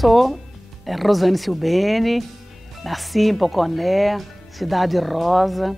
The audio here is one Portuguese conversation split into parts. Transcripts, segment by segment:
sou é, Rosane Silbene, nasci em Poconé, Cidade Rosa,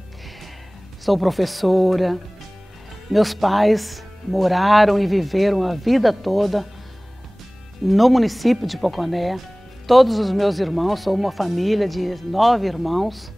sou professora. Meus pais moraram e viveram a vida toda no município de Poconé. Todos os meus irmãos, sou uma família de nove irmãos,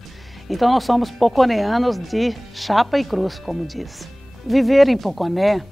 então nós somos poconeanos de chapa e cruz, como diz. Viver em Poconé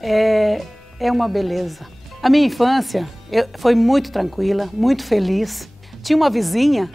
é, é uma beleza. A minha infância eu, foi muito tranquila, muito feliz. Tinha uma vizinha,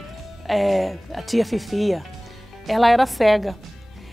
é, a tia Fifia, ela era cega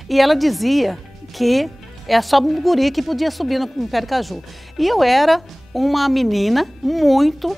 e ela dizia que é só um guri que podia subir no, no pé de caju. E eu era uma menina muito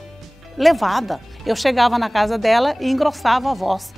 levada. Eu chegava na casa dela e engrossava a voz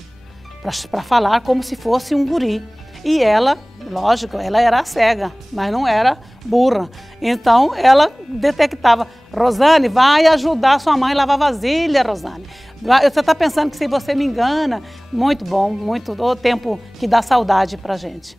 para falar como se fosse um guri. E ela, lógico, ela era cega, mas não era burra. Então ela detectava, Rosane, vai ajudar sua mãe a lavar vasilha, Rosane. Você está pensando que se você me engana, muito bom, muito o tempo que dá saudade para gente.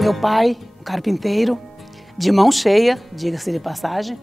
Meu pai, um carpinteiro, de mão cheia, diga-se de passagem.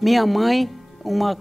Minha mãe, uma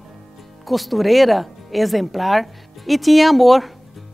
costureira exemplar e tinha amor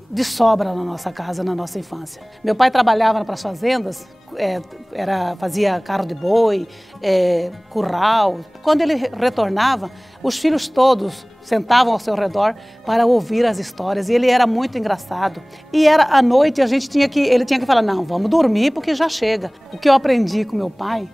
de sobra na nossa casa, na nossa infância. Meu pai trabalhava para as fazendas, é, era, fazia carro de boi, é, curral. Quando ele retornava, os filhos todos sentavam ao seu redor para ouvir as histórias e ele era muito engraçado. E era à noite a gente tinha que, ele tinha que falar não, vamos dormir porque já chega. O que eu aprendi com meu pai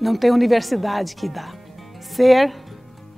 não tem universidade que dá. Ser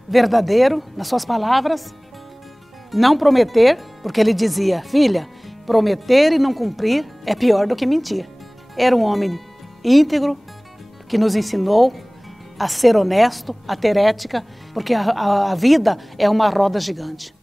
verdadeiro nas suas palavras, não prometer, porque ele dizia, filha, prometer e não cumprir é pior do que mentir. Era um homem íntegro que nos ensinou a ser honesto, a ter ética, porque a, a, a vida é uma roda gigante.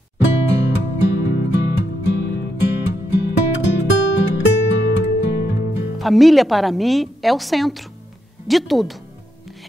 Família para mim é o centro de tudo.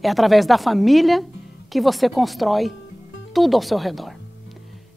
É através da família que você constrói tudo ao seu redor.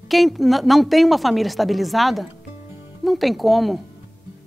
Quem não tem uma família estabilizada, não tem como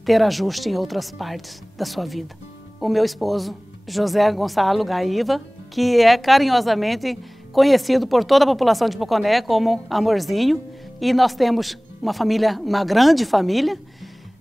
ter ajuste em outras partes da sua vida. O meu esposo, José Gonçalo Gaíva, que é carinhosamente conhecido por toda a população de Poconé como Amorzinho, e nós temos uma família, uma grande família,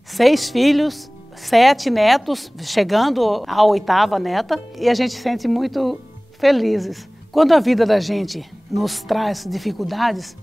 seis filhos, sete netos, chegando à oitava neta, e a gente se sente muito felizes. Quando a vida da gente nos traz dificuldades,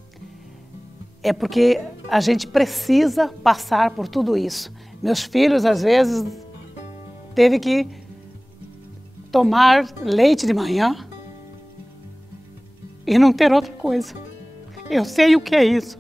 é porque a gente precisa passar por tudo isso. Meus filhos, às vezes, teve que tomar leite de manhã e não ter outra coisa. Eu sei o que é isso.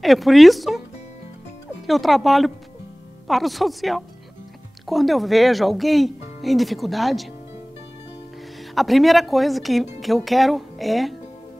É por isso que eu trabalho para o social. Quando eu vejo alguém em dificuldade, a primeira coisa que, que eu quero é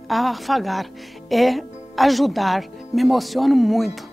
afagar, é ajudar. Me emociono muito.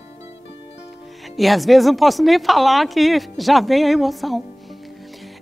E às vezes não posso nem falar que já vem a emoção.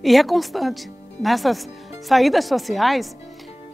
E é constante. Nessas saídas sociais,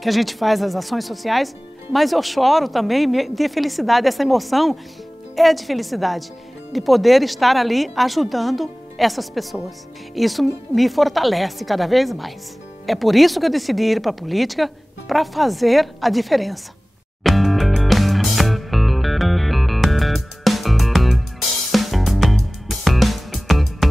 que a gente faz as ações sociais, mas eu choro também de felicidade. Essa emoção é de felicidade, de poder estar ali ajudando essas pessoas. Isso me fortalece cada vez mais. É por isso que eu decidi ir para a política, para fazer a diferença.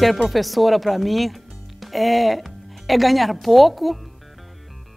Ser professora para mim é, é ganhar pouco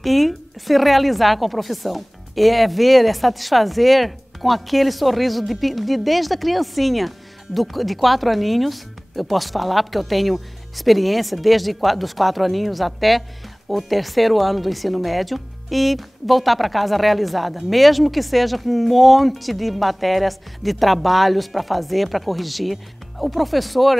e se realizar com a profissão. É ver, é satisfazer com aquele sorriso de, de desde a criancinha, do, de quatro aninhos, eu posso falar porque eu tenho experiência desde dos quatro aninhos até o terceiro ano do ensino médio e voltar para casa realizada, mesmo que seja com um monte de matérias, de trabalhos para fazer, para corrigir. O professor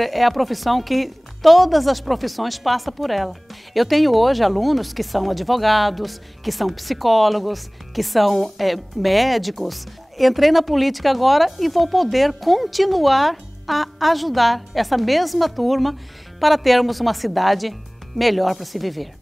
é a profissão que todas as profissões passam por ela. Eu tenho hoje alunos que são advogados, que são psicólogos, que são é, médicos. Entrei na política agora e vou poder continuar a ajudar essa mesma turma para termos uma cidade melhor para se viver.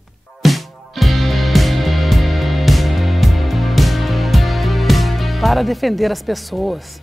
Para defender as pessoas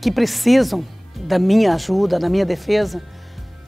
que precisam da minha ajuda, da minha defesa,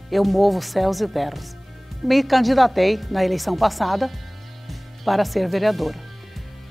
eu movo céus e terras. Me candidatei na eleição passada para ser vereadora.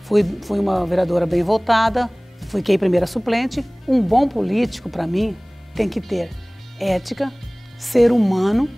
Fui, fui uma vereadora bem votada, fiquei primeira suplente. Um bom político, para mim, tem que ter ética, ser humano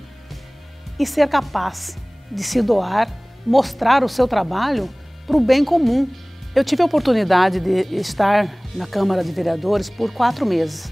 e ser capaz de se doar, mostrar o seu trabalho para o bem comum. Eu tive a oportunidade de estar na Câmara de Vereadores por quatro meses.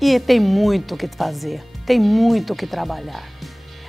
E tem muito o que fazer, tem muito o que trabalhar.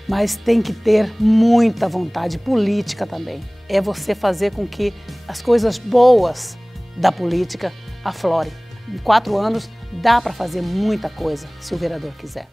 Mas tem que ter muita vontade política também. É você fazer com que as coisas boas da política aflorem. Em quatro anos dá para fazer muita coisa, se o vereador quiser.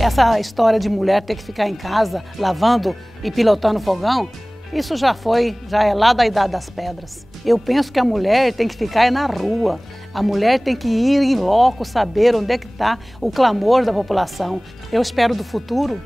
Essa história de mulher ter que ficar em casa lavando e pilotando fogão, isso já foi, já é lá da idade das pedras. Eu penso que a mulher tem que ficar na rua. A mulher tem que ir em loco, saber onde é que está o clamor da população. Eu espero do futuro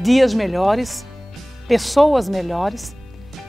dias melhores, pessoas melhores,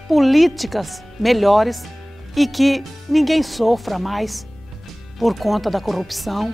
políticas melhores e que ninguém sofra mais por conta da corrupção.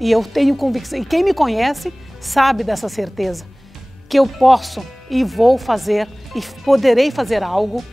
E eu tenho convicção, e quem me conhece sabe dessa certeza, que eu posso e vou fazer e poderei fazer algo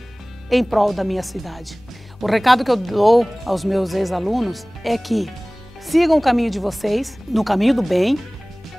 em prol da minha cidade. O recado que eu dou aos meus ex-alunos é que sigam o caminho de vocês, no caminho do bem,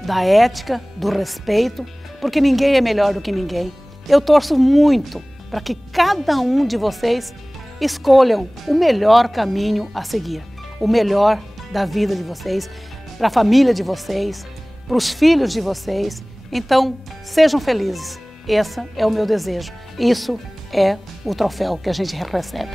da ética, do respeito, porque ninguém é melhor do que ninguém. Eu torço muito para que cada um de vocês escolham o melhor caminho a seguir, o melhor da vida de vocês, para a família de vocês, para os filhos de vocês. Então, sejam felizes. Esse é o meu desejo. Isso é o troféu que a gente recebe.